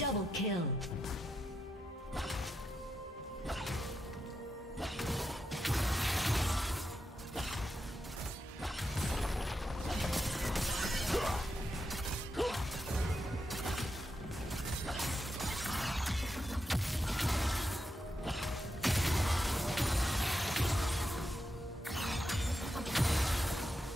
Double kill.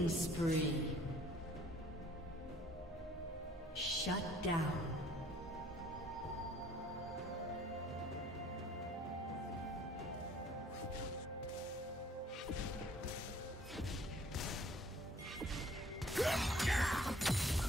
Killing spree. Shut down.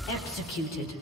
Executed.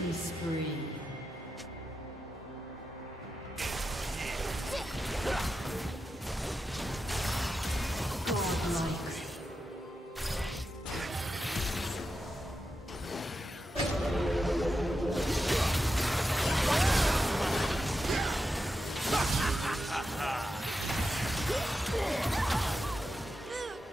Killing spree.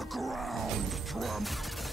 The ground trembles!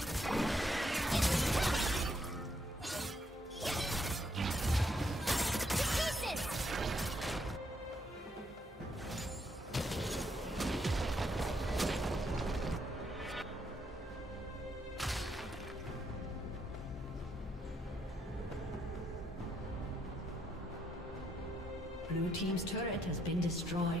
Blue team's turret has been destroyed.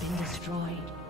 Been destroyed.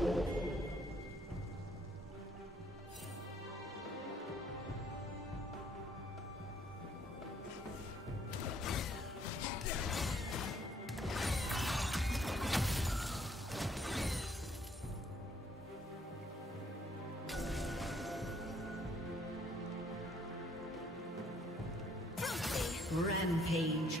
Rampage.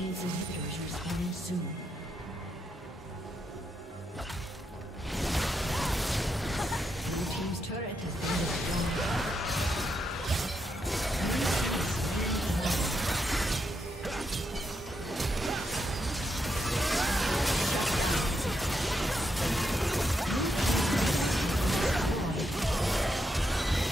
Team's inhibitors is respawning soon.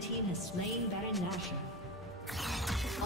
Red team has slain Baron Nashor.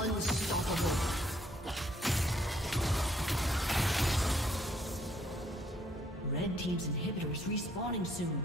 Unstoppable. Red team's inhibitors respawning soon.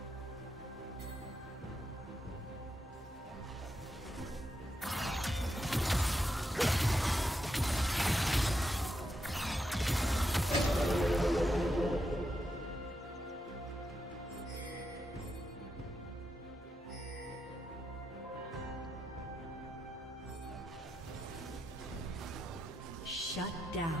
Shut down.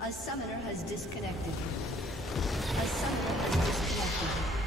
A summoner has disconnected. A summoner has disconnected.